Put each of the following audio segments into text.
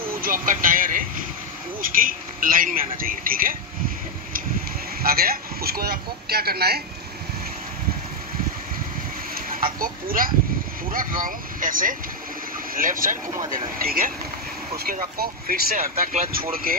वो जो आपका टायर है, वो उसकी लाइन में आना चाहिए, ठीक है? आ गया? उसको आपको क्या करना है? आपको पूरा पूरा राउंड ऐसे लेफ़्ट साइड घुमा देना ठीक है? उसके बाद आपको फिर से अर्धा क्लच छोड़ के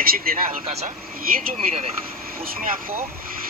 एक्सिट देना हल्का सा। ये जो मिरर है, उसमें आपको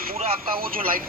पूरा आपका वो जो लाइट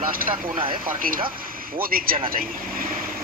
लास्ट का कोना है पार्किंग का, वो दिख जाना चाहिए।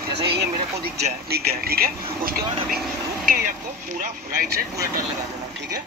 जैसे ये मेरे को दिख जाए, दिख गया, ठीक है? उसके बाद अभी रुक के ही आपको पूरा राइट साइड पूरा टर्न लगा देना, ठीक है?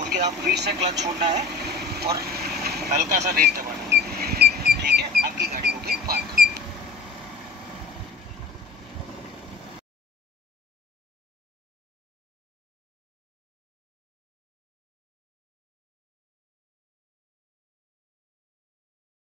उनके आप फिर से क्लच छोड़ना है और हल्का सा रेस दबाना